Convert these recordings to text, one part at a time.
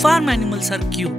Farm animals are cute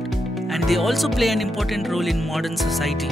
and they also play an important role in modern society.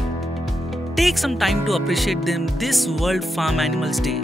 Take some time to appreciate them this World Farm Animals Day.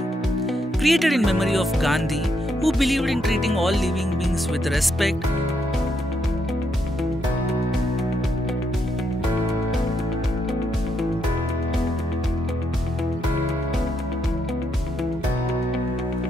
Created in memory of Gandhi, who believed in treating all living beings with respect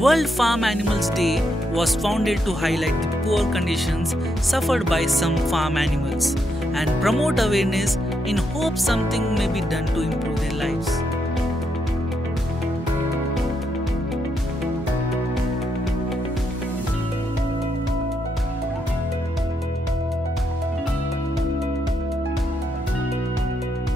World Farm Animals Day was founded to highlight the poor conditions suffered by some farm animals and promote awareness in hope something may be done to improve their lives.